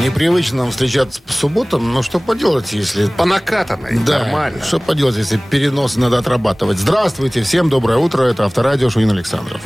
Непривычно нам встречаться по субботам, но что поделать, если... По накатанной, Да, нормально. что поделать, если переносы надо отрабатывать. Здравствуйте, всем доброе утро, это Авторадио Шунин Александров.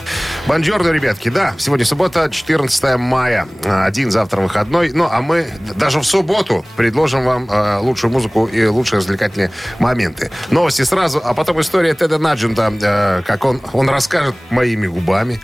Бонжорно, ребятки. Да, сегодня суббота, 14 мая. Один завтра выходной. Ну, а мы даже в субботу предложим вам э, лучшую музыку и лучшие развлекательные моменты. Новости сразу, а потом история Теда Наджента, э, как он, он расскажет моими губами,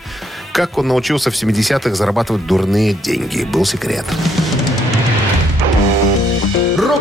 как он научился в 70-х зарабатывать дурные деньги. Был секрет.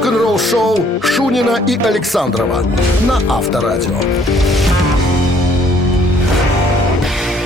Рок-н-ролл-шоу Шунина и Александрова на Авторадио.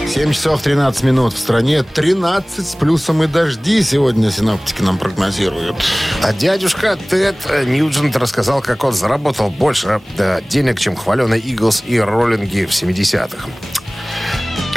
7 часов 13 минут в стране, 13 с плюсом и дожди сегодня синоптики нам прогнозируют. А дядюшка Тед Ньюджент рассказал, как он заработал больше э, денег, чем хваленые Иглс и роллинги в 70-х.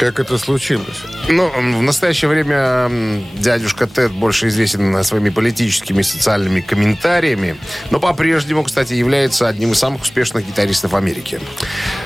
Как это случилось? Ну, в настоящее время дядюшка Тед больше известен э, своими политическими и социальными комментариями, но по-прежнему, кстати, является одним из самых успешных гитаристов Америки.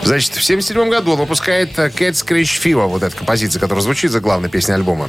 Значит, в 1977 году он выпускает э, Cat Scratch Fever, вот эта композиция, которая звучит за главной песней альбома.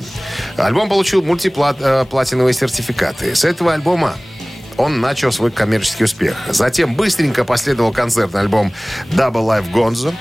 Альбом получил мультиплатиновые сертификаты. С этого альбома он начал свой коммерческий успех. Затем быстренько последовал концертный альбом Double Life Gonzo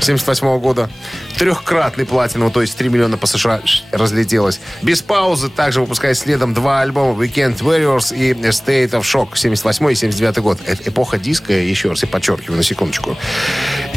78 года. Трехкратный платиновый, то есть 3 миллиона по США разлетелось. Без паузы также выпускает следом два альбома Weekend Warriors и State of Shock 78 и 79 год. Это эпоха диска, еще раз я подчеркиваю на секундочку.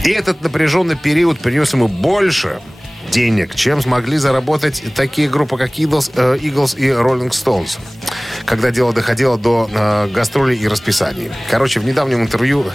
И этот напряженный период принес ему больше денег, чем смогли заработать такие группы, как Eagles, э, Eagles и Rolling Stones, когда дело доходило до э, гастролей и расписаний. Короче, в недавнем интервью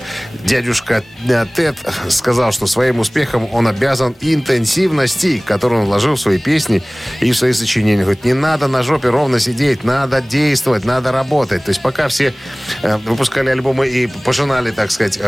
дядюшка э, Тед сказал, что своим успехом он обязан интенсивности, которую он вложил в свои песни и в свои сочинения. Говорит, не надо на жопе ровно сидеть, надо действовать, надо работать. То есть пока все выпускали альбомы и пожинали, так сказать,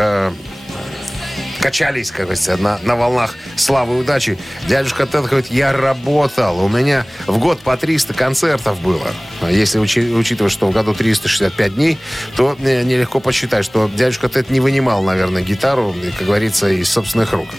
качались, как говорится, на, на волнах славы и удачи. Дядюшка Тед говорит, я работал. У меня в год по 300 концертов было. А Если учи- учитывать, что в году 365 дней, то э, нелегко посчитать, что дядюшка Тед не вынимал, наверное, гитару, как говорится, из собственных рук.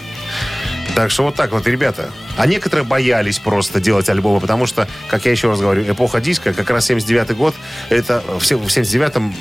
Так что вот так вот, ребята. А некоторые боялись просто делать альбомы, потому что, как я еще раз говорю, эпоха диска, как раз 79 год, это в 79-м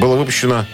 было выпущено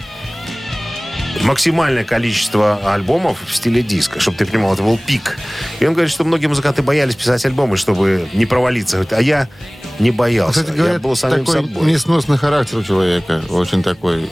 максимальное количество альбомов в стиле диска, чтобы ты понимал, это был пик. И он говорит, что многие музыканты боялись писать альбомы, чтобы не провалиться. А я не боялся. Кстати, я говорят, был самим такой собой. несносный характер у человека. Очень такой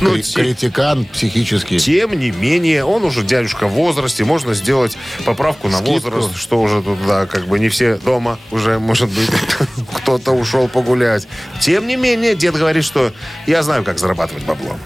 Ну, кри- критикан психический. Тем не менее, он уже дядюшка в возрасте, можно сделать поправку на Скидку. возраст, что уже туда как бы не все дома, уже, может быть, кто-то ушел погулять. Тем не менее, дед говорит, что я знаю, как зарабатывать бабло.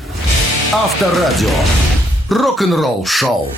Авторадио. Рок-н-ролл-шоу.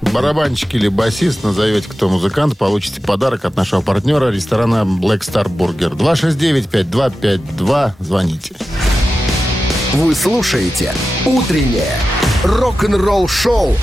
Барабанщик или басист, назовете кто музыкант, получите подарок от нашего партнера ресторана Black Star Burger. 269-5252. Звоните. Вы слушаете «Утреннее рок-н-ролл-шоу»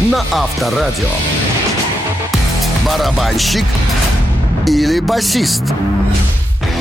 на Авторадио. Барабанщик или басист?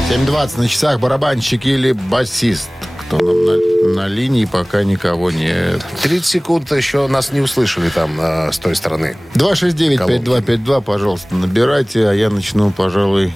7.20 на часах барабанщик или басист. Кто нам на, на линии, пока никого нет. 30 секунд еще нас не услышали там э, с той стороны. 269-5252, пожалуйста, набирайте, а я начну, пожалуй,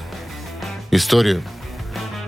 историю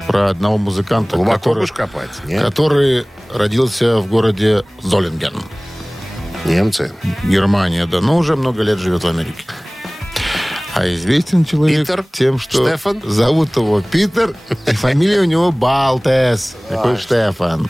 про одного музыканта, Глубоко который, копать? Нет? который родился в городе Золинген, Немцы. Германия, да, но уже много лет живет в Америке. А известен человек Питер? тем, что Штефан? зовут его Питер, и фамилия у него Балтес. Какой Штефан.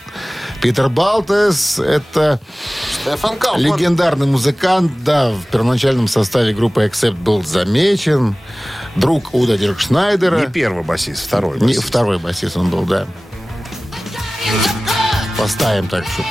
Питер Балтес – это Кауфман. легендарный музыкант. Да, в первоначальном составе группы Accept был замечен. Друг Уда Диркшнайдера. Не первый басист, второй Не, басист. второй басист он был, да. Поставим так, чтобы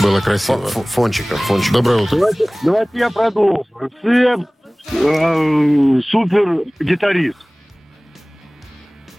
было красиво. Фо- фо- Фончиком, фончиком. Доброе утро. Давайте, давайте я продолжу. Це э, супер гитарист.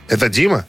Это Дима?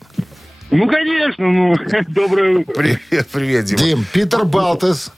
Ну, конечно, ну, доброе утро. Привет, привет, Дима. Дим, Питер Балтес.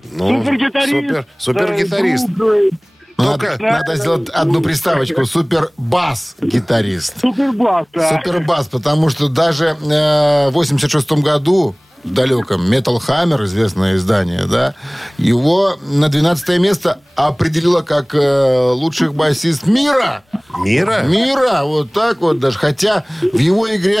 Ну, Супер-гитарист. Супер, супер гитарист. Ну, Ну-ка. Надо, надо сделать одну приставочку. Супер бас-гитарист. Супербас, да. Супербас, потому что даже э, в 86 году далеком Metal Hammer, известное издание, да, его на 12 место определило как э, лучших басист мира. Мира? Мира, вот так вот даже. Хотя в его игре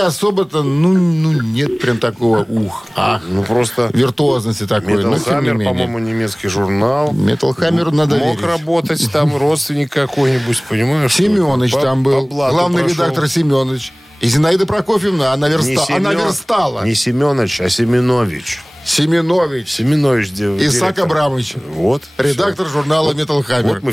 особо-то, ну, ну нет прям такого ух, ах, Ну, просто виртуозности такой. Metal не Hammer, менее. по-моему, немецкий журнал. Metal Hammer надо Мог верить. работать там родственник какой-нибудь, понимаешь? Семенович там был, главный прошел. редактор Семенович. И Зинаида Прокофьевна, она, Не верста... она Семен- верстала. Не Семенович, а Семенович. Семенович. Семенович Исаак директор. Абрамович. Вот. Редактор журнала Metal. Hammer. Вот мы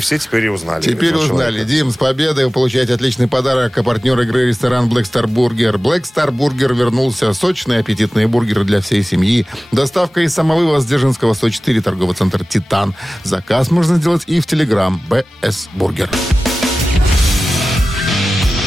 все теперь и узнали. Теперь узнали. человека. Дим, с победой вы получаете отличный подарок. А партнер игры ресторан Black Star Burger. Black Star Burger вернулся. Сочные аппетитные бургеры для всей семьи. Доставка из самовывоз Дзержинского 104, торговый центр «Титан». Заказ можно сделать и в Телеграм БС Бургер.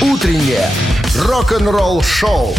Утреннее рок-н-ролл-шоу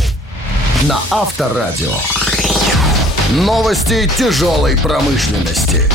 на Авторадио. Новости тяжелой промышленности.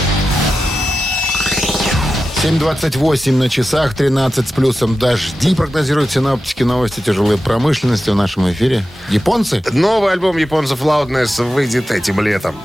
7.28 на часах, 13 с плюсом дожди, прогнозируют синоптики новости тяжелой промышленности в нашем эфире. Японцы? Новый альбом японцев Loudness выйдет этим летом.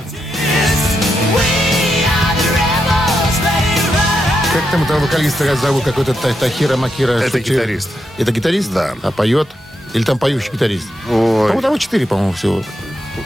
Как там этого вокалиста зовут? Какой-то Та- Тахира Макира? Это че- гитарист. Это гитарист? Да. А поет? Или там поющий гитарист? Ой. По-моему, там четыре, по-моему, всего.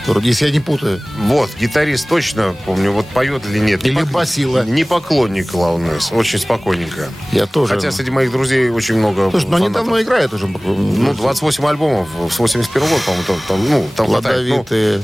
Вроде, Если я не путаю. Вот, гитарист точно, помню, вот поет или нет. Не Или пок- басила. Не поклонник Loudness, очень спокойненько. Я тоже. Хотя среди моих друзей очень много Слушай, ну они фанатов. давно играют уже. Ну, 28 альбомов с 81 года, по-моему, там, там, ну, там хватает. Ну, Плодовитые.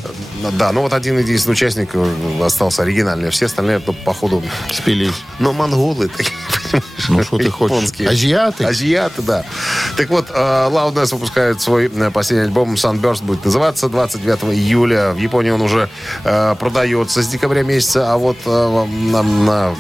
да, ну вот один единственный участник э, остался оригинальный, а все остальные, ну, походу, спились. но монголы, такие, Ну, что ты хочешь? Азиаты? Азиаты, да. Так вот, э, Loudness выпускает свой э, последний альбом Sunburst будет называться 29 июля. В Японии он уже э, продается с декабря месяца, а вот э, на, на-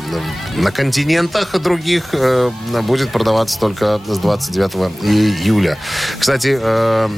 на континентах других э, будет продаваться только с 29 июля. Кстати, э,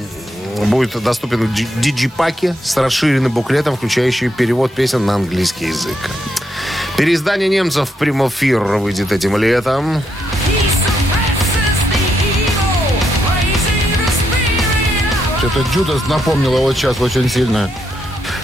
будет доступен в дж- диджипаке с расширенным буклетом, включающий перевод песен на английский язык. Переиздание немцев Primal Fear выйдет этим летом. Что-то Джудас напомнило вот сейчас очень сильно.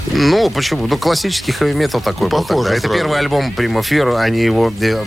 Ну, почему? Ну, классический хэви-метал такой был похоже тогда. Это сразу. первый альбом Primo Fear. Они его, э,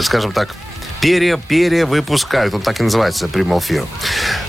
скажем так, пере, перевыпускают. Он так и называется, Primal Fear.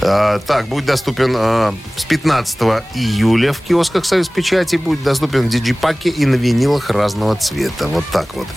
Э, так, будет доступен э, с 15 июля в киосках Союз Печати. Будет доступен в диджипаке и на винилах разного цвета. Вот так вот.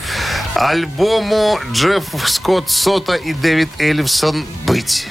Альбому Джефф Скотт Сота и Дэвид Эллифсон «Быть».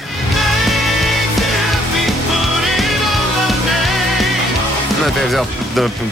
Ну, это я взял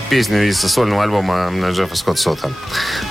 песню из сольного альбома Джеффа Скотт Сота.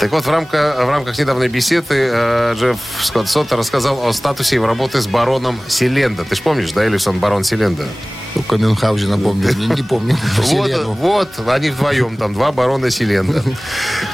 Так вот, в рамках, в рамках недавней беседы э, Джефф Скотт Сота рассказал о статусе его работы с бароном Селенда. Ты же помнишь, да, Эллифсон, барон Селенда? Только Мюнхгаузена помню. Не, не помню. Вот, вот, они вдвоем, там, два барона Селенда.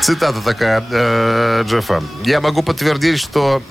Цитата такая э, Джеффа. «Я могу подтвердить, что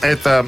это...»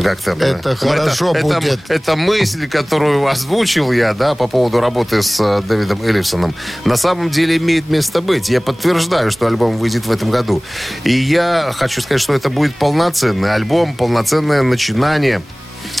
как там? Это э, хорошо это, будет. Это мысль, которую озвучил я, да, по поводу работы с э, Дэвидом Эллифсоном, на самом деле имеет место быть. Я подтверждаю, что альбом выйдет в этом году. И я хочу сказать, что это будет полноценный альбом, полноценное начинание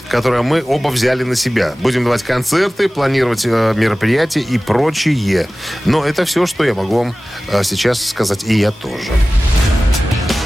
которое мы оба взяли на себя. Будем давать концерты, планировать э, мероприятия и прочее. Но это все, что я могу вам э, сейчас сказать. И я тоже.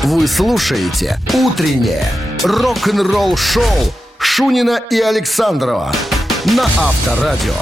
Вы слушаете «Утреннее рок-н-ролл-шоу» Шунина и Александрова на Авторадио.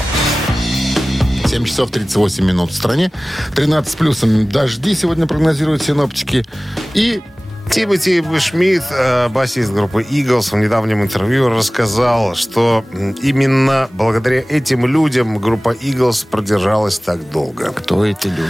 7 часов 38 минут в стране. 13 с плюсом дожди сегодня прогнозируют синоптики. И Тимоти Шмидт, э, басист группы Eagles, в недавнем интервью рассказал, что именно благодаря этим людям группа Eagles продержалась так долго. кто эти люди?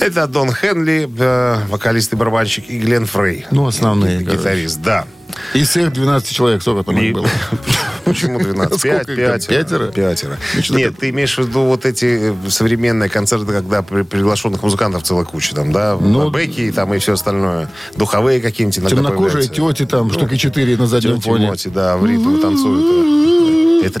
Это Дон Хенли, э, вокалист и барабанщик, и Глен Фрей. Ну, основные. Гитарист, да. Из всех 12 человек сколько там их было? Почему 12? Сколько Пять, пятеро. Пятеро? Пятеро. Ну, Нет, ты имеешь в виду вот эти э, современные концерты, когда при- приглашенных музыкантов целая куча там, да? Ну, Бэки и там и все остальное. Духовые какие-нибудь иногда Темнокожие тети там, штуки 4 на заднем фоне. Да, в ритм танцуют. Это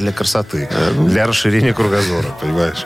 для красоты, для расширения кругозора, понимаешь?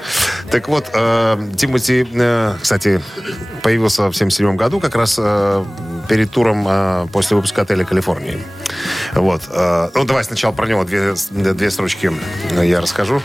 Так вот, э, Тимати, э, кстати, появился в 77 году, как раз перед туром э, после выпуска «Отеля Калифорнии». Вот. э, Ну, давай сначала про него две, две строчки я расскажу.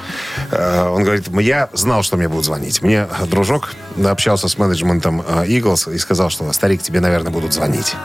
Э, Он говорит, я знал, что мне будут звонить. Мне дружок общался с менеджментом э, Eagles и сказал, что, старик, тебе, наверное, будут звонить.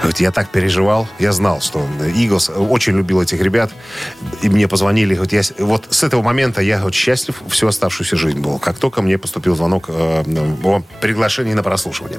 Говорит, я так переживал. Я знал, что Eagles очень любил этих ребят. И мне позвонили. Говорит, я, вот с этого момента я вот, счастлив всю оставшуюся жизнь был. Как только мне поступил звонок э, о приглашении на прослушивание.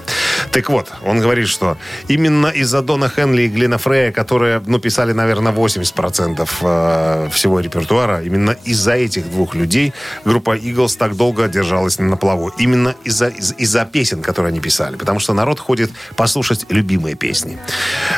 Так вот, он говорит, что именно из-за Дона Хенли и Глена Фрея, которые, ну, писали, наверное, 80% э, всего репертуара, именно из-за этих двух людей группа Eagles так долго держалась на плаву. Именно из-за из- из-за песен, которые они писали. Потому что народ ходит послушать любимые песни.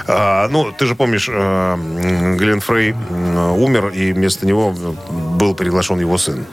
А, ну, ты же помнишь, э, Глен Фрей м, умер, и вместо него был приглашен его сын,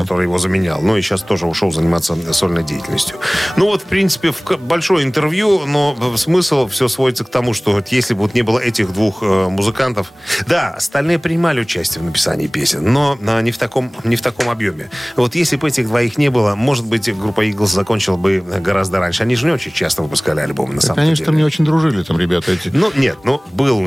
который его заменял. Ну, и сейчас тоже ушел заниматься сольной деятельностью. Ну, вот, в принципе, в большое интервью, но смысл все сводится к тому, что вот если бы вот не было этих двух э, музыкантов... Да, остальные принимали участие в написании песен, но а, не, в таком, не в таком объеме. Вот если бы этих двоих не было, может быть, группа Eagles закончила бы гораздо раньше. Они же не очень часто выпускали альбомы, на самом Конечно, деле. мне очень дружили там ребята эти. Ну, нет, ну, был у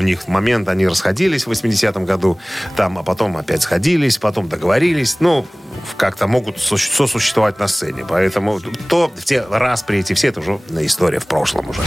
них момент, они расходились в 80-м году, там, а потом опять сходились, потом договорились, ну, как-то могут су- сосуществовать на сцене. Поэтому то, те распри эти все, это уже история в прошлом уже.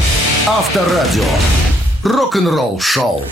Авторадио. Рок-н-ролл шоу.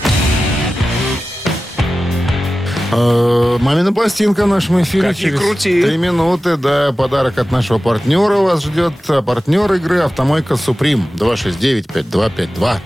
Э, Мамина пластинка в нашем эфире. Как через крути. Три минуты, да, подарок от нашего партнера вас ждет. А партнер игры «Автомойка Суприм». 269-5252.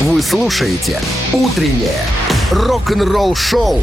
Вы слушаете «Утреннее рок-н-ролл шоу»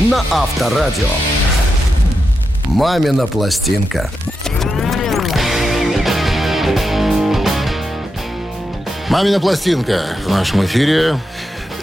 на Авторадио. «Мамина пластинка». Мамина пластинка в нашем эфире.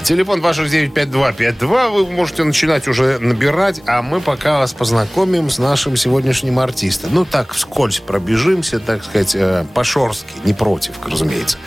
Телефон 269-5252. Вы можете начинать уже набирать, а мы пока вас познакомим с нашим сегодняшним артистом. Ну, так, вскользь пробежимся, так сказать, э, по-шорстки, не против, разумеется.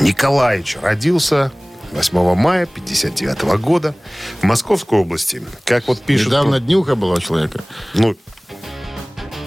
Николаевич родился 8 мая 59 года в Московской области. Как вот пишет... Недавно днюха была у человека. ну,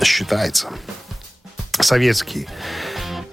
считается. Советский,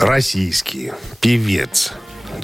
российский певец,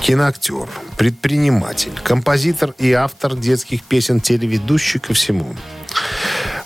киноактер, предприниматель, композитор и автор детских песен, телеведущий ко всему.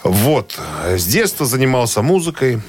Вот. С детства занимался музыкой,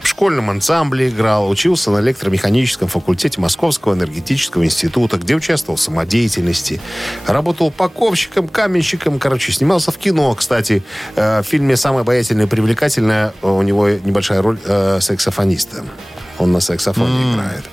в школьном ансамбле играл, учился на электромеханическом факультете Московского энергетического института, где участвовал в самодеятельности. Работал упаковщиком, каменщиком, короче, снимался в кино, кстати. Э, В фильме «Самая обаятельная и привлекательная» у него небольшая роль э, саксофониста. Он на саксофоне играет.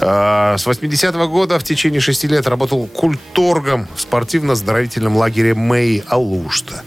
Э, С 80-го года в течение шести лет работал культургом в спортивно-оздоровительном лагере Мэй Алушта.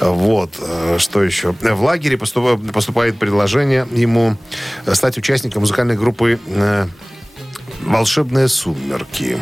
Вот. э, Что еще? В лагере поступ- поступает предложение ему стать участником музыкальной группы э, «Волшебные сумерки».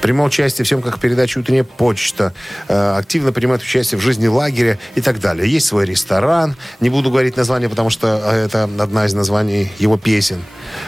Принимал участие в съемках передачи «Утренняя почта». э, Активно принимает участие в жизни лагеря и так далее. Есть свой ресторан. Не буду говорить название, потому что э, это одна из названий его песен.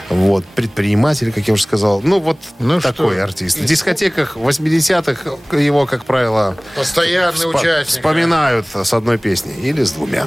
Вот. Предприниматель, как я уже сказал. Ну, вот Ну такой что? артист. В дискотеках 80-х его, как правило, Постоянный вспо- участник. вспоминают с одной песней или с двумя.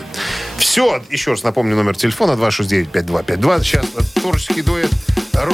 Все. Еще раз напомню номер телефона 269-5252. Сейчас творческий дуэт, э,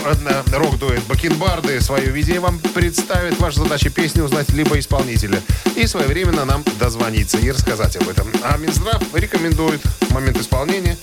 рок-дуэт Бакенбарды свое видение вам представит. Ваша задача песни узнать либо исполнителя. И своевременно нам дозвониться и рассказать об этом. А Минздрав рекомендует в момент исполнения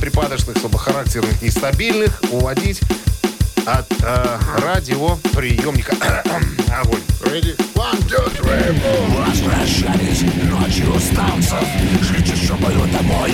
припадочных, слабохарактерных, нестабильных уводить от э, радиоприемника. Огонь. Ready? One, two, three. Возвращались ночью с танцев Жить шумою домой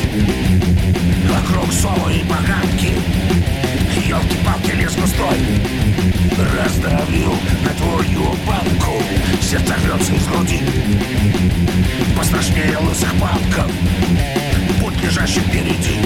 Вокруг совы и поганки Сердце рвется из груди. Пострашнее лысых палков Путь лежащий впереди.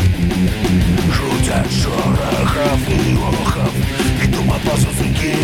Жуть от шорохов и охов И дум от базузыки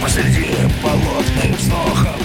Посреди болотных вздохов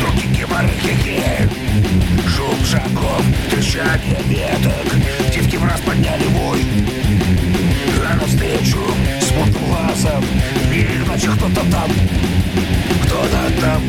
Други геморрхихи Шум шагов, трещание веток Девки в раз подняли вой. А навстречу смутным глазом Ночи кто-то там Кто-то там,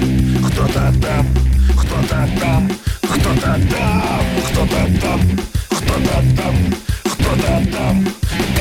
кто-то там Кто-то там, кто-то там Кто-то там, кто-то там Кто-то там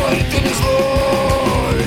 Ой, ты не злой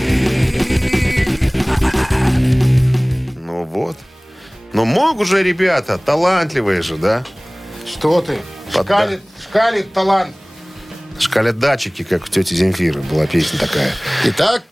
Ну вот. Ну Ну, могут же ребята, талантливые же, да? Что ты? Под- Шкалит, шкалит талант. Шкалят датчики, как у тети Земфиры была песня такая. Итак,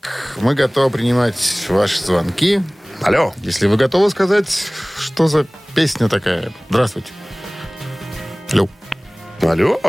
мы готовы принимать ваши звонки. Алло. Если вы готовы сказать, что за песня такая. Здравствуйте. Алло. Алло.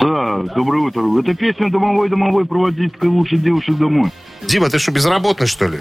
Да, доброе утро. Это песня «Домовой, домовой, проводить лучших девушек домой». Дима, ты что, безработный, что ли?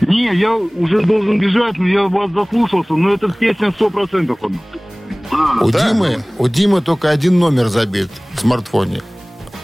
Не, я уже должен бежать, но я вас заслушался, но эта песня сто процентов она. У Да. Димы, у Димы только один номер забит в смартфоне.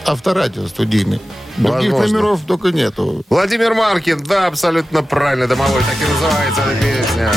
Авторадио студийный. Других Возможно. номеров только нету. Владимир Маркин, да, абсолютно правильно, домовой, так и называется эта песня.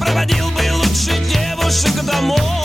Проводил бы лучше девушек домой.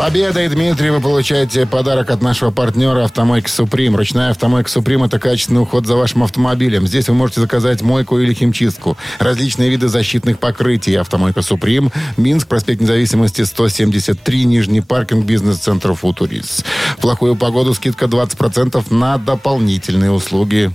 Победой, Дмитрий, вы получаете подарок от нашего партнера «Автомойка Суприм». Ручная «Автомойка Суприм» — это качественный уход за вашим автомобилем. Здесь вы можете заказать мойку или химчистку. Различные виды защитных покрытий. «Автомойка Суприм». Минск, проспект Независимости, 173, Нижний паркинг, бизнес-центр «Футурис». В плохую погоду скидка 20% на дополнительные услуги.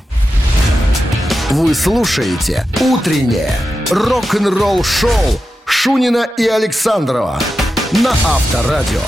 Вы слушаете «Утреннее рок-н-ролл-шоу» Шунина и Александрова на Авторадио.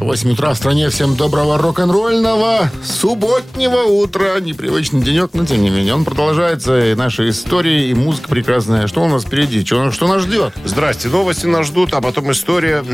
8 утра в стране. Всем доброго рок-н-ролльного субботнего утра. Непривычный денек, но тем не менее он продолжается. И наши истории, и музыка прекрасная. Что у нас впереди? Что, что нас ждет? Здрасте, новости нас ждут, а потом история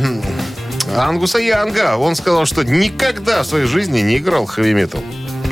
Ангуса Янга. Он сказал, что никогда в своей жизни не играл хэви-метал.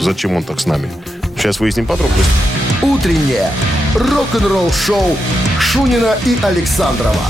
Зачем он так с нами? Сейчас выясним подробности. Утреннее рок-н-ролл-шоу Шунина и Александрова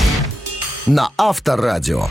на Авторадио.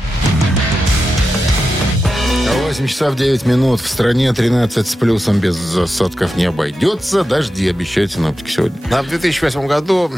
8 часов 9 минут. В стране 13 с плюсом без осадков не обойдется. Дожди обещают синоптики сегодня. А в 2008 году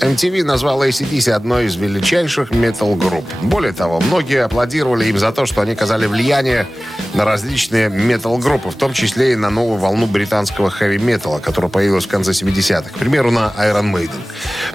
MTV назвал ACDC одной из величайших метал-групп. Более того, многие аплодировали им за то, что они оказали влияние на различные метал-группы, в том числе и на новую волну британского хэви-металла, которая появилась в конце 70-х. К примеру, на Iron Maiden.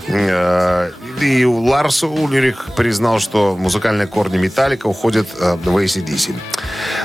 Э, И Ларс Ульрих признал, что музыкальные корни Металлика уходят э, в ACDC.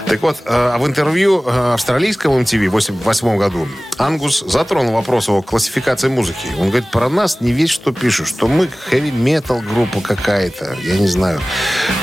Так вот, э, а в интервью австралийскому MTV в 1988 году Ангус затронул вопрос о классификации музыки. Он говорит, про нас не весь что пишут, что мы хэви-метал группа какая-то, я не знаю.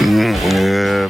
Э,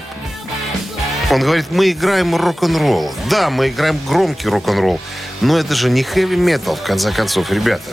Он говорит, мы играем рок-н-ролл. Да, мы играем громкий рок-н-ролл, но это же не хэви-метал, в конце концов, ребята.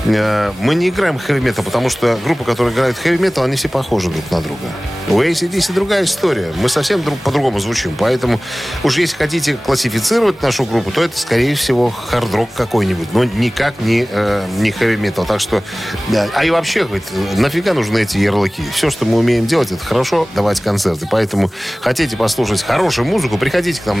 Э, Мы не играем хэви-метал, потому что группа, которая играет хэви-метал, они все похожи друг на друга. У ACDC другая история. Мы совсем друг, по-другому звучим. Поэтому уж если хотите классифицировать нашу группу, то это, скорее всего, хард-рок какой-нибудь, но никак не, э, не хэви-метал. Так что, да. а и вообще, говорит, нафига нужны эти ярлыки? Все, что мы умеем делать, это хорошо давать концерты. Поэтому хотите послушать хорошую музыку, приходите к нам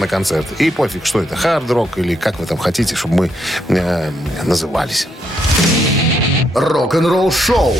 на концерт. И пофиг, что это, хард-рок или как вы там хотите, чтобы мы э, назывались. Рок-н-ролл-шоу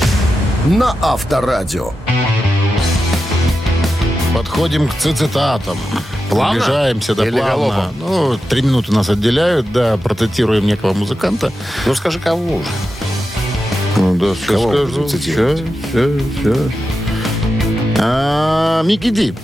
на Авторадио. Подходим к цитатам. Плавно? Приближаемся, да, Или плавно. галопом? Ну, три минуты нас отделяют, да, процитируем некого музыканта. Ну, скажи, кого уже? Ну, да, Кого скажу. Ща, ща, ща. А, Микки Ди.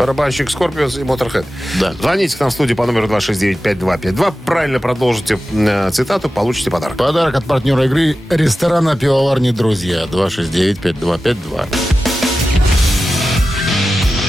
Барабанщик Скорпиус и Моторхед. Да. Звоните к нам в студию по номеру 269-5252. Правильно продолжите э, цитату, получите подарок. Подарок от партнера игры ресторана «Пивоварни Друзья». 269-5252.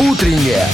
Утреннее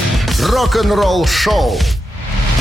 рок-н-ролл-шоу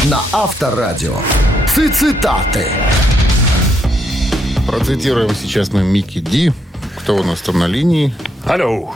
на Авторадио. Цитаты. Процитируем сейчас мы Микки Ди. Кто у нас там на линии? Алло.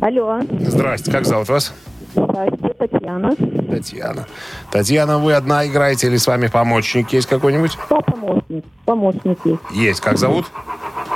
Алло, Здрасте, как зовут вас? Здрасте, Татьяна. Татьяна. Татьяна, вы одна играете или с вами помощник есть какой-нибудь? Кто помощник? Помощник есть. Есть. Как зовут?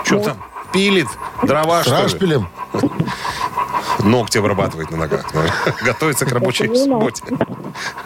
Что там? Пилит? Дрова, С что ли? Ногти обрабатывает на ногах. Готовится к рабочей субботе.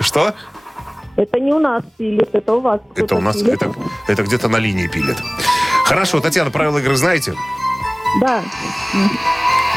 Что? Это не у нас пилит, это у вас. Это у нас, пилит. это, это где-то на линии пилит. Хорошо, Татьяна, правила игры знаете? Да,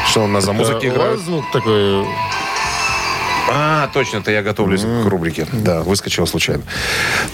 Что у нас за музыки у играют? вас звук такой... А, точно, это я готовлюсь к рубрике. Да, выскочила случайно.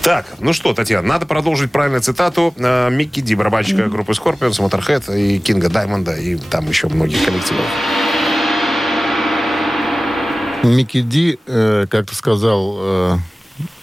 Так, ну что, Татьяна, надо продолжить правильную цитату э, Микки Ди, барабанщика группы Scorpions, Motorhead и Кинга Даймонда, и там еще многих коллективов. Микки Ди э, как-то сказал, э,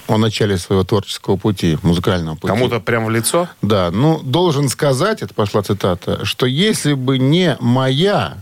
о начале своего творческого пути, музыкального пути. Кому-то прям в лицо? Да, ну, должен сказать, это пошла цитата, что если бы не моя,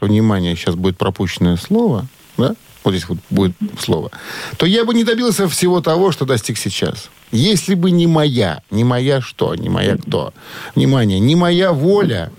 внимание, сейчас будет пропущенное слово, да, вот здесь вот будет слово, то я бы не добился всего того, что достиг сейчас. Если бы не моя, не моя что, не моя кто. Внимание, не моя воля,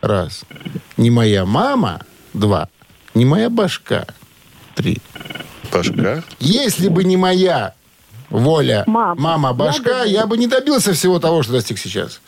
раз. Не моя мама, два. Не моя башка, три. Башка? Если бы не моя воля, Мама. мама, Я башка, думаю- я бы не добился всего того, что достиг сейчас.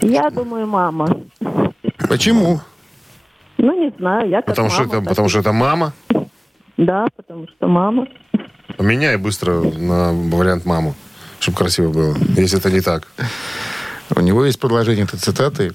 Я думаю, мама. Почему? Ну, не знаю, я как Потому что, мама, это, так потому что это мама? Да, потому что мама. Меняй быстро на вариант маму, чтобы красиво было, если это не так. У него есть продолжение этой цитаты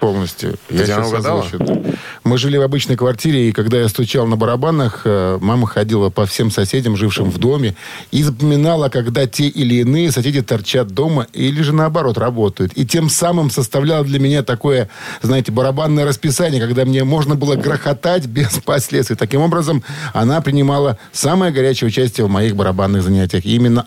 полностью. Я Татьяна сейчас угадала? озвучу. Мы жили в обычной квартире, и когда я стучал на барабанах, э, мама ходила по всем соседям, жившим в доме, и запоминала, когда те или иные соседи торчат дома или же наоборот работают. И тем самым составляла для меня такое, знаете, барабанное расписание, когда мне можно было грохотать без последствий. Таким образом, она принимала самое горячее участие в моих барабанных занятиях. И именно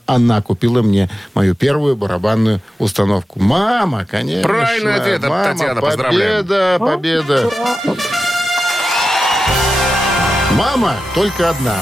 она купила мне мою первую барабанную установку. Мама, конечно. Правильный ответ, Мама, Татьяна, поздравляем. Победа, победа. Мама только одна.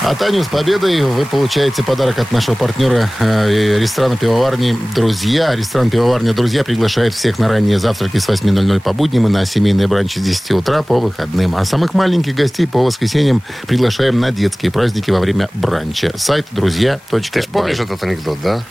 А Таню с победой вы получаете подарок от нашего партнера э, ресторана пивоварни «Друзья». Ресторан пивоварня «Друзья» приглашает всех на ранние завтраки с 8.00 по будням и на семейные бранчи с 10 утра по выходным. А самых маленьких гостей по воскресеньям приглашаем на детские праздники во время бранча. Сайт друзья.бай. Ты же помнишь этот анекдот, да?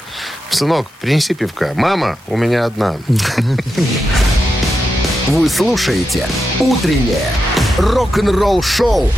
Сынок, принеси пивка. Мама, у меня одна. Вы слушаете «Утреннее рок-н-ролл-шоу»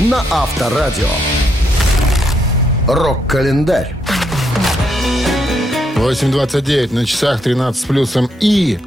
на Авторадио. Рок-календарь. 8.29 на часах 13 с плюсом и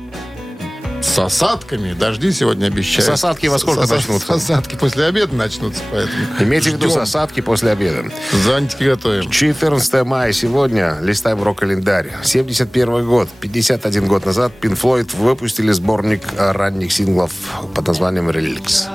с осадками. Дожди сегодня обещают. Засадки во сколько Сос- начнутся? Засадки после обеда начнутся, поэтому Имейте в виду ждем. засадки после обеда. Зонтики готовим. 14 мая сегодня. Листаем рок-календарь. 71 год. 51 год назад Pink Floyd выпустили сборник ранних синглов под названием «Реликс».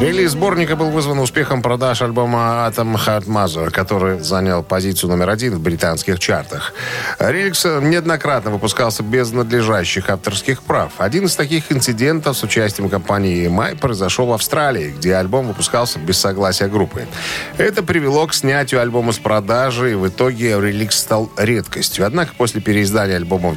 Релиз сборника был вызван успехом продаж альбома Heart Mother, который занял позицию номер один в британских чартах. Реликс неоднократно выпускался без надлежащих авторских прав. Один из таких инцидентов с участием компании EMI произошел в Австралии, где альбом выпускался без согласия группы. Это привело к снятию альбома с продажи, и в итоге реликс стал редкостью. Однако после переиздания альбома в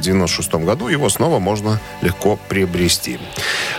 96 году его снова можно легко приобрести.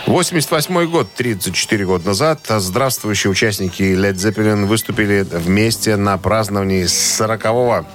88 год, 34 года назад, здравствующие участники Led Zeppelin выступили вместе на праздновании 40-го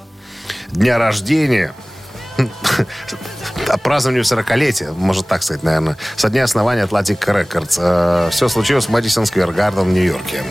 дня рождения празднованию 40-летия, можно так сказать, наверное, со дня основания Atlantic Records. Все случилось в Мэдисон Сквер Гарден в Нью-Йорке.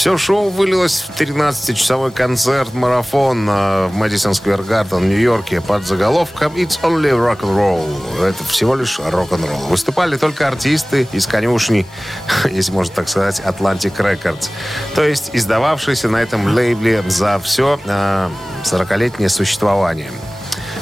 Все шоу вылилось в 13-часовой концерт-марафон э, в Мэдисон Сквер Гарден в Нью-Йорке под заголовком «It's only rock and roll». Это всего лишь рок-н-ролл. Выступали только артисты из конюшни, если можно так сказать, Atlantic Records. То есть издававшиеся на этом лейбле за все э, 40-летнее существование.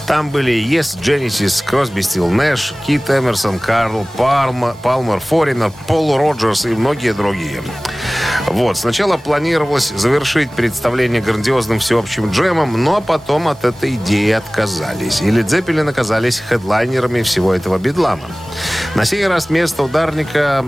Там были Yes, Genesis, Crosby, Стил Нэш, Кит Эмерсон, Карл Палмер, Палмер, Форинер, Пол Роджерс и многие другие. Вот. Сначала планировалось завершить представление грандиозным всеобщим джемом, но потом от этой идеи отказались. И Лед Зеппелин оказались хедлайнерами всего этого бедлама. На сей раз место ударника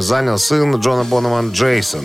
занял сын Джона Бонэма Джейсон.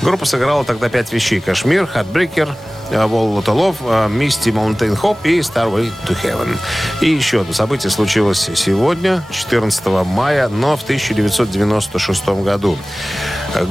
Группа сыграла тогда пять вещей. «Kashmir», «Heartbreaker», Whole Lotta Love, Misty Mountain Hop и Stairway to Heaven. И еще одно событие случилось сегодня, 14 мая, но в 1996 году.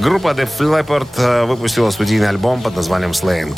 Группа Def Leppard э, выпустила студийный альбом под названием «Slang».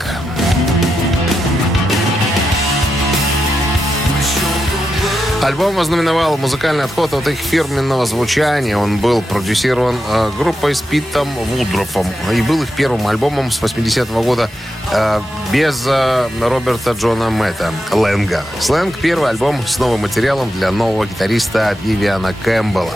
Альбом ознаменовал музыкальный отход от их фирменного звучания. Он был продюсирован э, группой с Питом Вудрофом и был их первым альбомом с 80-го года э, без э, Роберта Джона Мэтта Лэнга. «Сленг» — первый альбом с новым материалом для нового гитариста Вивиана Кэмпбелла.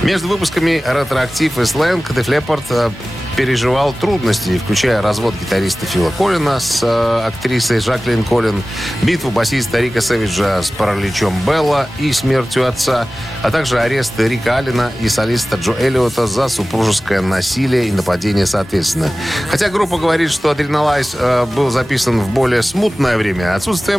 Между выпусками «Ретроактив» и «Сленг» Leppard э, переживал трудности, включая развод гитариста Фила Коллина с э, актрисой Жаклин Коллин, битву басиста Рика Сэвиджа с параличом Белла и смертью отца, а также арест Рика Аллена и солиста Джо Эллиота за супружеское насилие и нападение соответственно. Хотя группа говорит, что Адреналайз э, был записан в более смутное время, отсутствие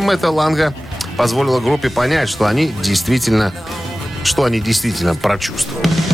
Мэтта Ланга позволило группе понять, что они действительно что они действительно прочувствовали.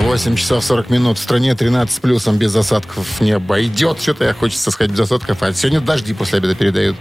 8 часов 40 минут. В стране 13 с плюсом без осадков не обойдет. Что-то я хочется сказать без осадков. А сегодня дожди после обеда передают.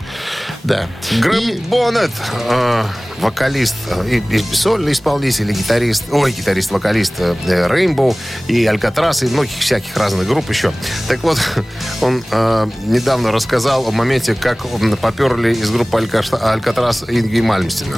Да. Грэм И- Боннет, э, вокалист, э, и, и сольный исполнитель, и гитарист, ой, гитарист-вокалист э, Rainbow, и Алькатрас, и многих всяких разных групп еще. Так вот, он э, недавно рассказал о моменте, как поперли из группы Алькатрас Ингви Мальмстина.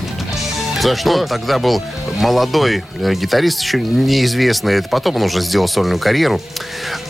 За Ну, что? он тогда был молодой э, гитарист, еще неизвестный. Это потом он уже сделал сольную карьеру.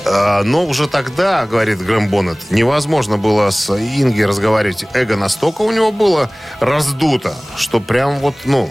Э, Но уже тогда, говорит Грэм Боннет, невозможно было с Инги разговаривать. Эго настолько у него было раздуто, что прям вот, ну,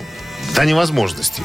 до невозможности.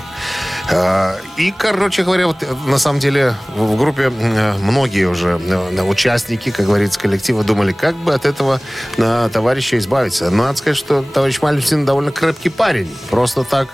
Э, И, короче говоря, вот э, на самом деле в группе э, многие уже э, участники, как говорится, коллектива думали, как бы от этого товарища избавиться. Но надо сказать, что товарищ Мальмстин довольно крепкий парень. Просто так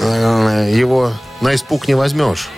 его на испуг не возьмешь.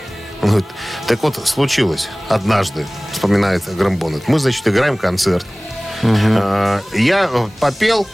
Он говорит, так вот, случилось однажды, вспоминает Грэм Боннет. Мы, значит, играем концерт. Э, Я попел,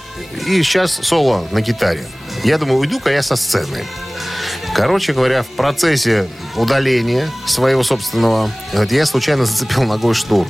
и сейчас соло на гитаре. Я думаю, уйду-ка я со сцены. Короче говоря, в процессе удаления своего собственного, я случайно зацепил ногой шнур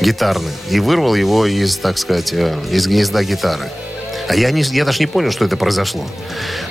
гитарный и вырвал его из, так сказать, э, из гнезда гитары. А я, не, я даже не понял, что это произошло.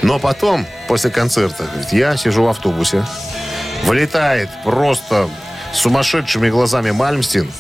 Но потом, после концерта, говорит, я сижу в автобусе, вылетает просто сумасшедшими глазами Мальмстин,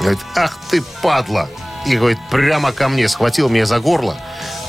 говорит, ах ты падла, и говорит, прямо ко мне, схватил меня за горло.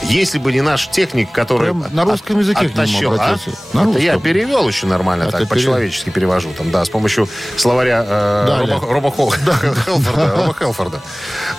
Если бы не наш техник, который Прям на русском языке к нему оттащил, а? На Это я русском. перевел еще нормально, Это так, пере- по-человечески перевожу. Там, да, с помощью словаря э, Далее. Роба, Роба Хол- Хелфорда. Роба Хелфорда.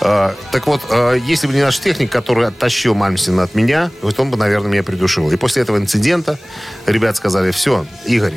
Э, так вот, э, если бы не наш техник, который оттащил Мальмстина от меня, вот он бы, наверное, меня придушил. И после этого инцидента ребят сказали, все, Игорь,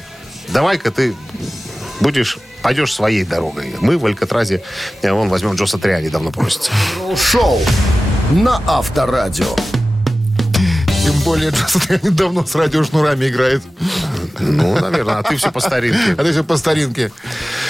давай-ка ты будешь пойдешь своей дорогой. Мы в Алькатразе, э, вон возьмем Джо Сатриани, давно просится. Шоу на Авторадио. Тем более, Джаз недавно с радиошнурами играет. Ну, наверное, а ты все по старинке. А ты все по старинке.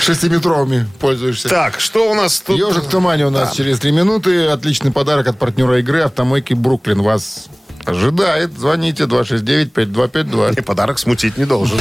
Шестиметровыми пользуешься. Так, что у нас тут? Ежик в тумане у нас через три минуты. Отличный подарок от партнера игры «Автомойки Бруклин». Вас ожидает. Звоните 269-5252. И подарок смутить не должен.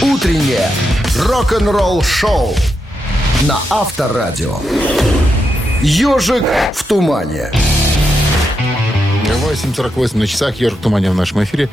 Утреннее рок-н-ролл-шоу на Авторадио. Ежик в тумане. 8.48 на часах. Ежик в тумане в нашем эфире.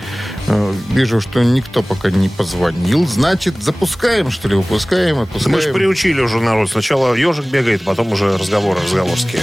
Э, Вижу, что никто пока не позвонил. Значит, запускаем, что ли? Выпускаем, отпускаем. Мы же приучили уже народ. Сначала ежик бегает, потом уже разговоры разговорские.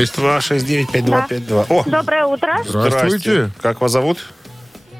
Есть. 269-5252. О, Доброе утро. Здравствуйте. Как вас зовут?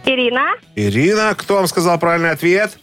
Ирина. Ирина. Кто вам сказал правильный ответ?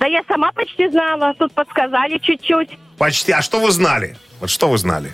Да я сама почти знала. Тут подсказали чуть-чуть. Почти. А что вы знали? Вот что вы знали?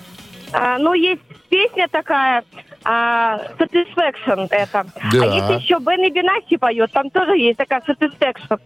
А, ну, есть песня такая, а, Satisfaction это. Да. А есть еще Бенни Бенаси поет, там тоже есть такая Satisfaction.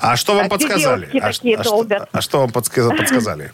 А что вам А подсказали? А, а что, а что вам подска- подсказали?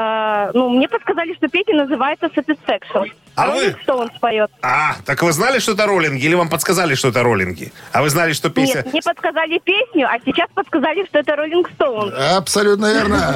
А, ну, мне подсказали, что песня называется Satisfaction. А вы? Rolling Stones поет. А, так вы знали, что это роллинги, или вам подсказали, что это роллинги? А вы знали, что песня... Нет, мне подсказали песню, а сейчас подсказали, что это Rolling Stones. Абсолютно верно.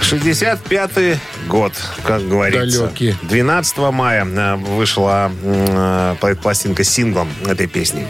65-й год, как говорится. Далекий. 12 мая э, вышла э, пластинка с синглом этой песни.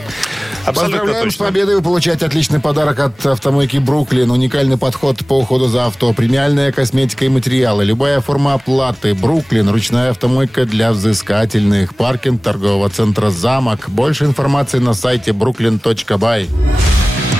Абсолютно Поздравляем с точно. победой. Вы получаете отличный подарок от автомойки «Бруклин». Уникальный подход по уходу за авто. Премиальная косметика и материалы. Любая форма оплаты. «Бруклин». Ручная автомойка для взыскательных. Паркинг торгового центра «Замок». Больше информации на сайте brooklyn.by.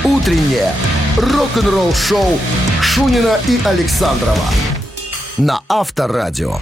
Утреннее рок-н-ролл-шоу Шунина и Александрова на Авторадио.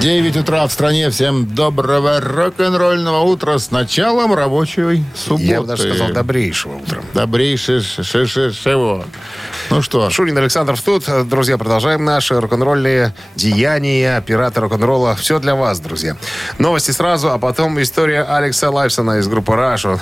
9 утра в стране. Всем доброго рок-н-ролльного утра с началом рабочей субботы. Я бы даже сказал, добрейшего утра. Добрейший шишишево. Ну что, Шурин Александров тут. Друзья, продолжаем наши рок-н-ролльные деяния, пираты рок-н-ролла. Все для вас, друзья. Новости сразу, а потом история Алекса Лайфсона из группы Rush. Он,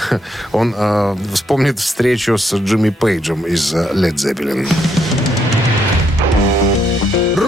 он, э, вспомнит встречу с Джимми Пейджем из Led Zeppelin.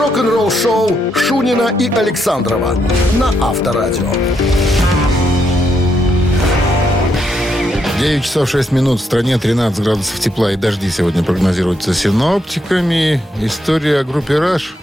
Рок-н-ролл-шоу Шунина и Александрова на Авторадио. 9 часов 6 минут. В стране 13 градусов тепла и дожди сегодня прогнозируются синоптиками. История о группе «Раш».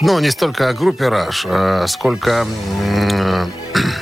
Ну, не столько о группе Rush, э, сколько м,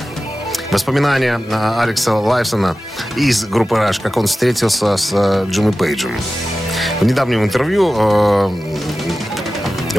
воспоминания э, Алекса Лайфсона из группы Rush, как он встретился с э, Джимми Пейджем. В недавнем интервью э,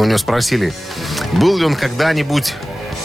у него спросили, был ли он когда-нибудь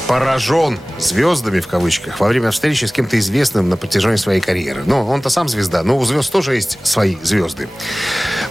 поражен звездами, в кавычках, во время встречи с кем-то известным на протяжении своей карьеры. Ну, он-то сам звезда, но у звезд тоже есть свои звезды.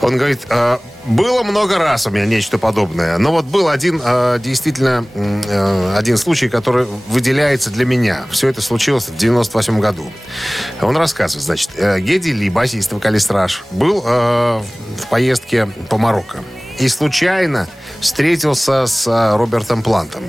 Он говорит, «Э, было много раз у меня нечто подобное, но вот был один э, действительно э, один случай, который выделяется для меня. Все это случилось в 98 году. Он рассказывает, значит, э, Геди Ли, басист, вокалист Раш, был э, в поездке по Марокко. И случайно встретился с а, Робертом Плантом.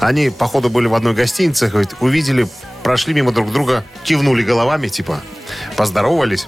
Они, походу, были в одной гостинице, говорит, увидели, прошли мимо друг друга, кивнули головами, типа, поздоровались.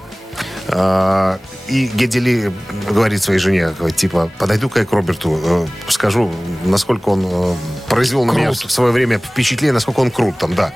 А, И Гедели говорит своей жене, говорит, типа, подойду-ка я к Роберту, э, скажу, насколько он произвел на меня в свое время впечатление, насколько он крут там, да.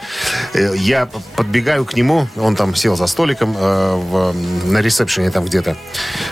Э, Я подбегаю к нему, он там сел за столиком э, в- на ресепшене там где-то.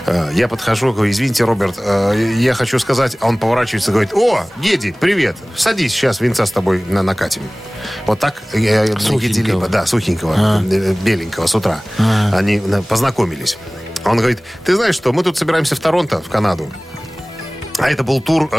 Э, Я подхожу, говорю, извините, Роберт, э, я хочу сказать, а он поворачивается и говорит, о, Геди, привет, садись, сейчас винца с тобой на- накатим. Вот так э, Геди да, сухенького, э, беленького с утра. Они э, познакомились. Он говорит, ты знаешь что, мы тут собираемся в Торонто, в Канаду. А это был тур э,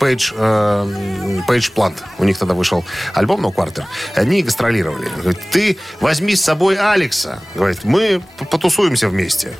Page, э, Page Plant. У них тогда вышел альбом No Quarter. Они гастролировали. Говорит, ты возьми с собой Алекса. Говорит, мы потусуемся вместе.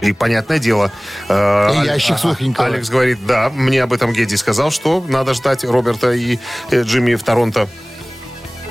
И понятное дело. э, И ящик а- сухенького. Алекс говорит, да, мне об этом Гедди сказал, что надо ждать Роберта и э, Джимми в Торонто.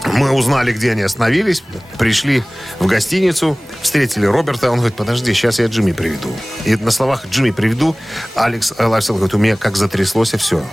Мы узнали, где они остановились, пришли в гостиницу, встретили Роберта. Он говорит, подожди, сейчас я Джимми приведу. И на словах «Джимми приведу» Алекс э, Лайфсон говорит, у меня как затряслось, и все.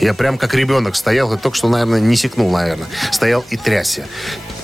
Я прям как ребенок стоял, говорит, только что, наверное, не сикнул, наверное. Стоял и трясся.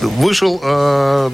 Вышел э,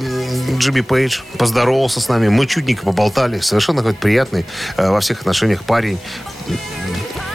Джимми Пейдж, поздоровался с нами. Мы чудненько поболтали. Совершенно, говорит, приятный э, во всех отношениях парень.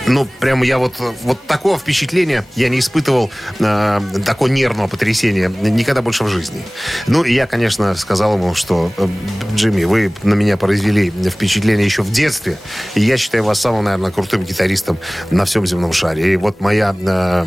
Ну, прямо я вот, вот такого впечатления я не испытывал, э, такого нервного потрясения никогда больше в жизни. Ну, и я, конечно, сказал ему, что, э, Джимми, вы на меня произвели впечатление еще в детстве, и я считаю вас самым, наверное, крутым гитаристом на всем земном шаре. И вот моя э,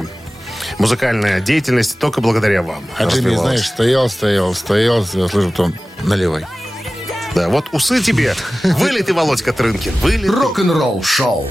музыкальная деятельность только благодаря вам. А Джимми, знаешь, стоял, стоял, стоял, слышу, потом наливай. Да, вот усы тебе, вылитый Володька Трынкин, вылитый. Рок-н-ролл-шоу.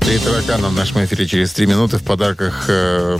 Три таракана в нашем эфире через три минуты в подарках. э,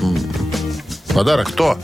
подарок. Кто?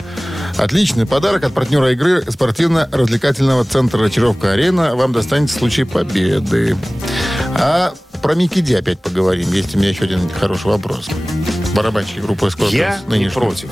Отличный подарок от партнера игры спортивно-развлекательного центра «Очаровка-арена». Вам достанется в случае победы. А про Микки Ди опять поговорим. Есть у меня еще один хороший вопрос. Барабанщик группы «Скорпионс». Я не нынешний. против.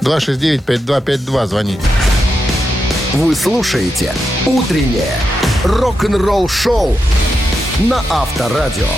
269-5252, звоните. Вы слушаете «Утреннее рок-н-ролл-шоу» на Авторадио.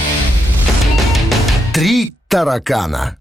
«Три таракана».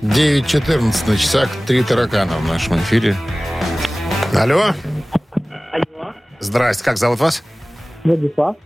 9.14 на часах. Три таракана в нашем эфире. Алло. Алло, Здрасте, как зовут вас? Владислав?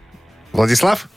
Владислав?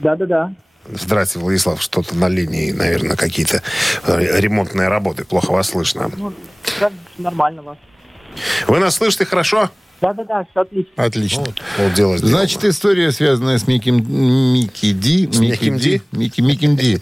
Да-да-да. Здрасте, Владислав. Что-то на линии, наверное, какие-то э, ремонтные работы. Плохо вас слышно. Ну, да, нормально вас. Вы нас слышите хорошо? Да-да-да, все отлично. Отлично. Полдела сделано. Значит, история, связанная с Микки, Микки Ди. Микки Ди? Микки, Микки Ди.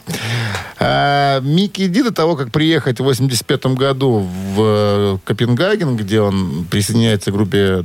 А, Микки Ди до того, как приехать в 85 году в э, Копенгаген, где он присоединяется к группе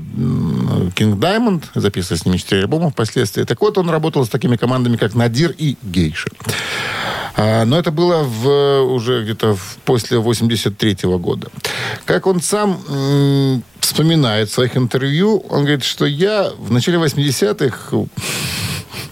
King Diamond, записывая с ними четыре альбома впоследствии. Так вот, он работал с такими командами, как Надир и Гейша. А, но это было в, уже где-то после 83 года. Как он сам вспоминает в своих интервью, он говорит, что я в начале 80-х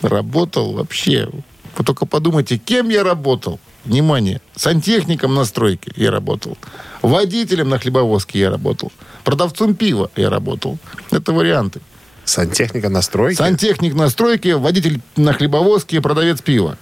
работал вообще. Вы только подумайте, кем я работал. Внимание, сантехником на стройке я работал. Водителем на хлебовозке я работал. Продавцом пива я работал. Это варианты. Сантехника на стройке? Сантехник на стройке, водитель на хлебовозке, продавец пива.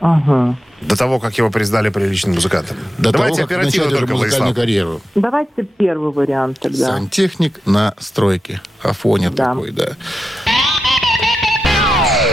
Ага. До того, как его признали приличным музыкантом. До Давайте того, как оперативно начать уже только, музыкальную Владислав. карьеру. Давайте первый вариант тогда. Сантехник на стройке. Афоня Да. такой, да.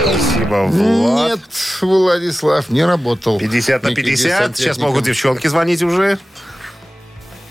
Спасибо, Влад. Нет, Владислав не работал. 50 на Никаких 50. Сейчас могут девчонки звонить уже.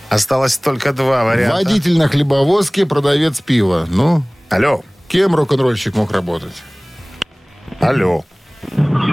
Осталось только два варианта. Водитель на хлебовозке, продавец пива. Ну, Алло. кем рок-н-ролльщик мог работать? Алло.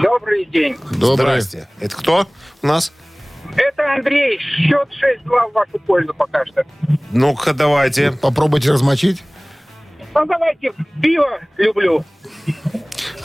Добрый день. Доброе. Здрасте. Это кто у нас? Это Андрей. Счет 6-2 в вашу пользу пока что. Ну-ка, давайте. Попробуйте размочить. Ну, давайте, пиво люблю.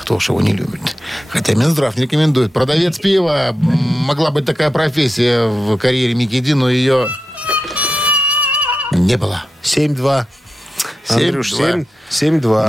Кто ж его не любит? Хотя Минздрав не рекомендует. Продавец пива. Могла быть такая профессия в карьере Микки Ди, но ее не было. 7-2. Андрюш, 7-2. 7-2.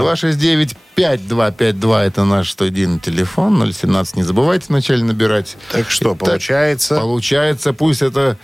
269-5252 это наш студийный телефон. 017 не забывайте вначале набирать. Так что, Итак, получается... Получается, пусть это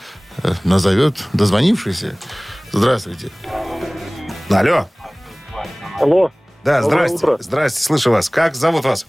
э, назовет дозвонившийся. Здравствуйте. Алло. Алло, Да, Доброе здрасте. утро. Здрасте, слышу вас. Как зовут вас?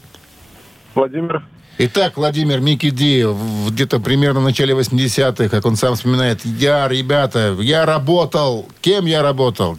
Владимир. Итак, Владимир Микки Ди, в- где-то примерно в начале 80-х, как он сам вспоминает, я, ребята, я работал. Кем я работал?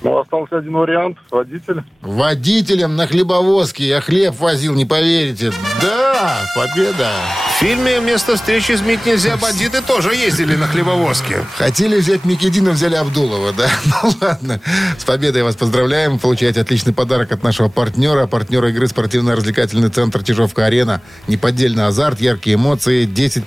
Ну, остался один вариант. Водитель. Водителем на хлебовозке. Я хлеб возил, не поверите. Да, победа. В фильме «Место встречи изменить нельзя» бандиты тоже ездили на хлебовозке. Хотели взять Микки Ди, но взяли Абдулова, да? Ну ладно. С победой вас поздравляем. Получаете отличный подарок от нашего партнера. Партнер игры спортивно-развлекательный центр Чижовка-Арена. Неподдельный азарт, яркие эмоции, 10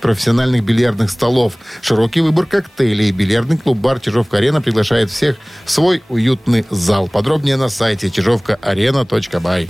профессиональных бильярдных столов. Широкий выбор коктейлей. Бильярдный клуб-бар Чижовка-Арена приглашает всех в свой уютный зал. Подробнее на сайте чижовкаарена.бай.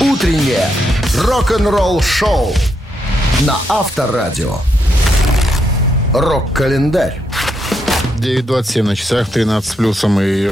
Утреннее рок-н-ролл-шоу на Авторадио. Рок-календарь. 9.27 на часах, 13 с плюсом. И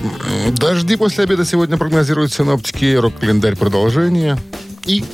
дожди после обеда сегодня прогнозируют синоптики. Рок-календарь продолжение. И...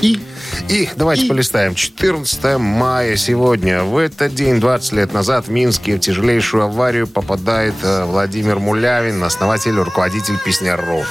И... И давайте И- полистаем. 14 мая сегодня. В этот день, 20 лет назад, в Минске в тяжелейшую аварию попадает э, Владимир Мулявин, основатель, руководитель песняров.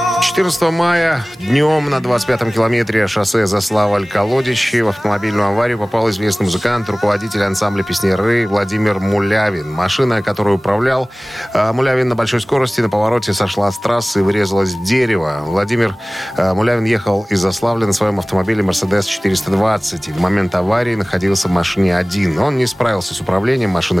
14 мая днем на 25-м километре шоссе Заславль-Колодичи в автомобильную аварию попал известный музыкант, руководитель ансамбля песняры Владимир Мулявин. Машина, которую управлял э, Мулявин на большой скорости на повороте сошла с трассы и врезалась в дерево. Владимир э, Мулявин ехал из Заславля на своем автомобиле Mercedes 420 и в момент аварии находился в машине один. Он не справился с управлением, машина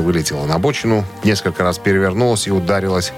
вылетела на обочину, несколько раз перевернулась и ударилась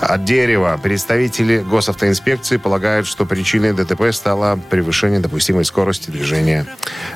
от дерева. Представители госавтоинспекции полагают, что причиной ДТП стало превышение допустимой скорости движения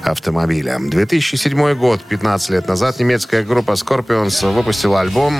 автомобиля. 2007 год, 15 лет назад, немецкая группа Scorpions выпустила альбом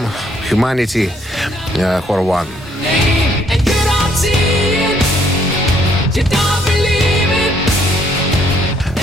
Humanity э, Horror One.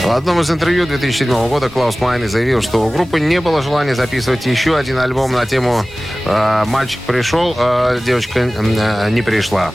В одном из интервью 2007 года Клаус Майни заявил, что у группы не было желания записывать еще один альбом на тему э, «Мальчик пришел, а девочка э, не пришла».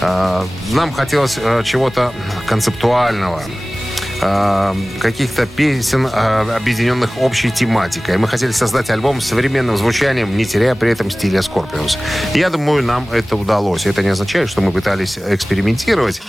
Э, нам хотелось э, чего-то концептуального э, каких-то песен, э, объединенных общей тематикой. Мы хотели создать альбом с современным звучанием, не теряя при этом стиля Scorpions. Я думаю, нам это удалось. Это не означает, что мы пытались экспериментировать.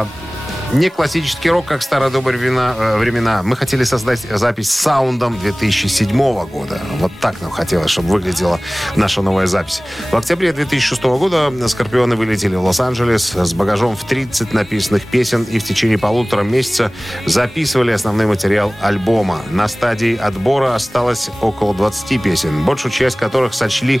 Э, не классический рок, как старые добрые времена, э, времена. Мы хотели создать запись с саундом 2007 года. Вот так нам хотелось, чтобы выглядела наша новая запись. В октябре 2006 года «Скорпионы» вылетели в Лос-Анджелес с багажом в 30 написанных песен и в течение полутора месяца записывали основной материал альбома. На стадии отбора осталось около 20 песен, большую часть которых сочли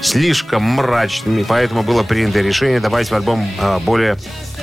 слишком мрачными, поэтому было принято решение добавить в альбом а, более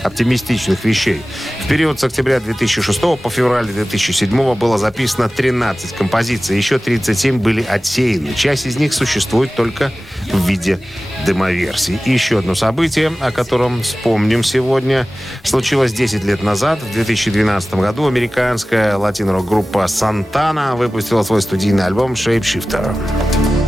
оптимистичных вещей. В период с октября 2006 по февраль 2007 было записано 13 композиций, еще 37 были отсеяны. Часть из них существует только в виде демоверсий. И еще одно событие, о котором вспомним сегодня, случилось 10 лет назад. В 2012 году американская латино-рок-группа Santana выпустила свой студийный альбом «Shapeshifter».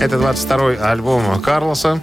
Это 22-й альбом Карлоса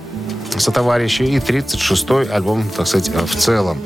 сотоварищи и 36-й альбом, так сказать, в целом.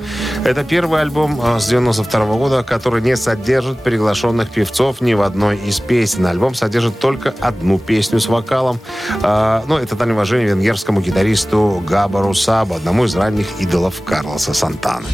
Это первый альбом э, с 92 года, который не содержит приглашенных певцов ни в одной из песен. Альбом содержит только одну песню с вокалом. А, Ну, это дань уважения венгерскому гитаристу Габару Сабу, одному из ранних идолов Карлоса Сантаны.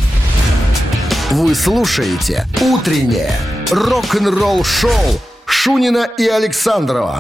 Вы слушаете «Утреннее рок-н-ролл-шоу» Шунина и Александрова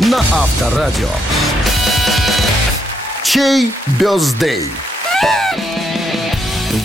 на Авторадио. Чей бездей?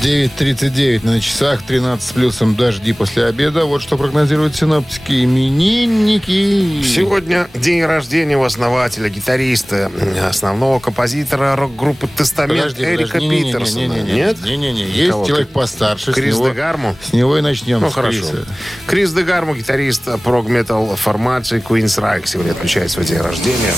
9.39 на часах, 13 с плюсом дожди после обеда. Вот что прогнозируют синоптики. Именинники. Сегодня день рождения у основателя, гитариста, основного композитора рок-группы «Тестамент» Подожди, Эрика подожди. Не-не-не, Питерсона. не-не-не. Нет? Не-не-не. Есть Кого? человек постарше. с Крис него- Дегарму? С него и начнем. Ну, хорошо. Криса. Крис Дегарму, гитарист прог-метал формации Queen's Reich, сегодня отмечает свой день рождения.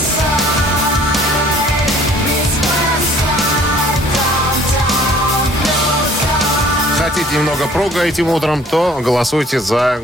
Хотите немного прога этим утром, то голосуйте за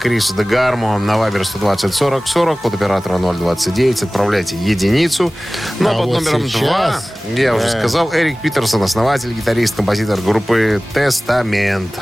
Криса Дегарму на Вайбер 120 40 40 от оператора 029. Отправляйте единицу. Ну, а, под вот номером сейчас, 2, я уже да. сказал, Эрик Питерсон, основатель, гитарист, композитор группы «Тестамент».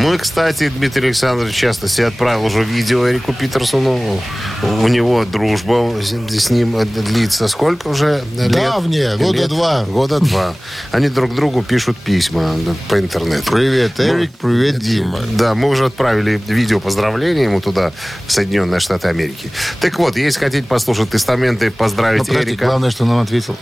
Мы, кстати, Дмитрий Александрович, в частности, отправил уже видео Эрику Питерсону. У него дружба с ним длится сколько уже лет? Давняя, года Лет? два. Года два. Они друг другу пишут письма по интернету. Привет, Эрик, привет, Дима. Да, мы уже отправили видео поздравления ему туда, в Соединенные Штаты Америки. Так вот, если хотите послушать тестаменты, поздравить Ну, подожди, Эрика. главное, что нам ответил.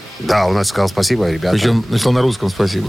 Да, он сказал спасибо, ребята. Причем начал на русском спасибо.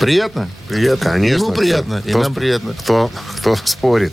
Приятно? Приятно. Конечно. Ему приятно, Кто- и кто нам сп- приятно. Кто, кто спорит.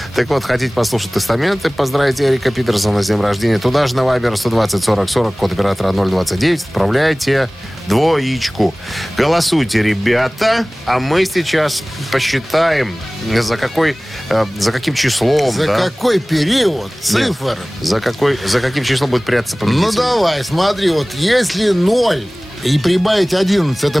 Так вот, хотите послушать тестаменты, поздравить Эрика Питерсона с днем рождения. Туда же на Вайбер 120 40 40, код оператора 029, отправляйте двоичку. Голосуйте, ребята, а мы сейчас посчитаем, за какой, э, за каким числом, За да? какой период цифр? За какой, за каким числом будет прятаться Ну победитель? давай, смотри, вот если 0 и прибавить 11, это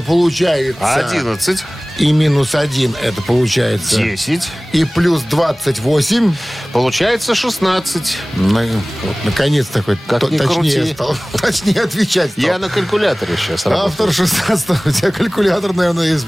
получается... 11, И минус 1, это получается... 10, И плюс 28. получается 16. На- вот, наконец-то хоть Как то- точнее, крути. стал, точнее отвечать стал. Я на калькуляторе сейчас. Автор 16 у тебя калькулятор, наверное, из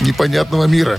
непонятного мира.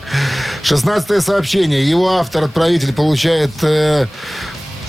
16 сообщение. Его автор, отправитель, получает э,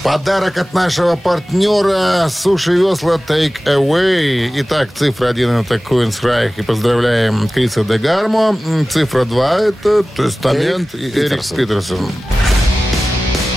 подарок от нашего партнера Суши Весла Take Away. Итак, цифра 1 это Queen's Reich. И поздравляем Криса Дегармо. М, Цифра 2 это Тестамент Эрик и Эрик Питерсон. Питерсон.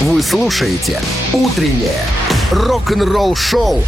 Вы слушаете «Утреннее рок-н-ролл-шоу»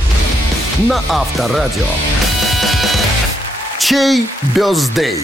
на Авторадио. Чей бездей?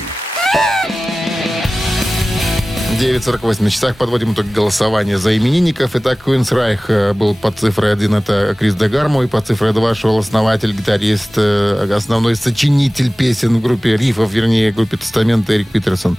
9.48 на часах подводим итог голосования за именинников. Итак, Queen's Reich э, был под цифрой 1, это Крис Дегармо, и под цифрой 2 шел основатель, гитарист, э, основной сочинитель песен в группе рифов, вернее, в группе Тестамент Эрик Питерсон.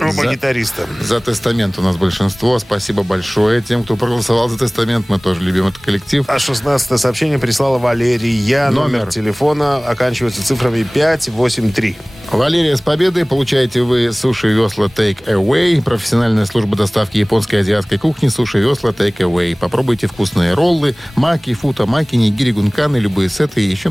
Оба За- гитариста. За Тестамент у нас большинство. Спасибо большое тем, кто проголосовал за Тестамент. Мы тоже любим этот коллектив. А 16 сообщение прислала Валерия. Номер, Номер. телефона оканчивается цифрами 583. Валерия, с победой получаете вы суши весла Take Away. Профессиональная служба доставки японской и азиатской кухни суши весла Take Away. Попробуйте вкусные роллы, маки, фута, маки, нигири, гунканы, любые сеты и еще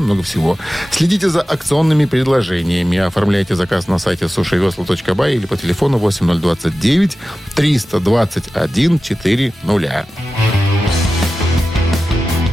много всего. Следите за акционными предложениями. Оформляйте заказ на сайте сушивесла.бай или по телефону 8029 321 400.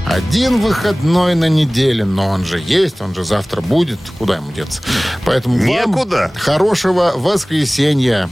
Один выходной на неделе, но он же есть, он же завтра будет. Куда ему деться? Поэтому вам Некуда. хорошего воскресенья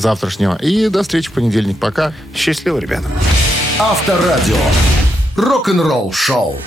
завтрашнего. И до встречи в понедельник. Пока. Счастливо, ребята. Авторадио. Рок-н-ролл шоу.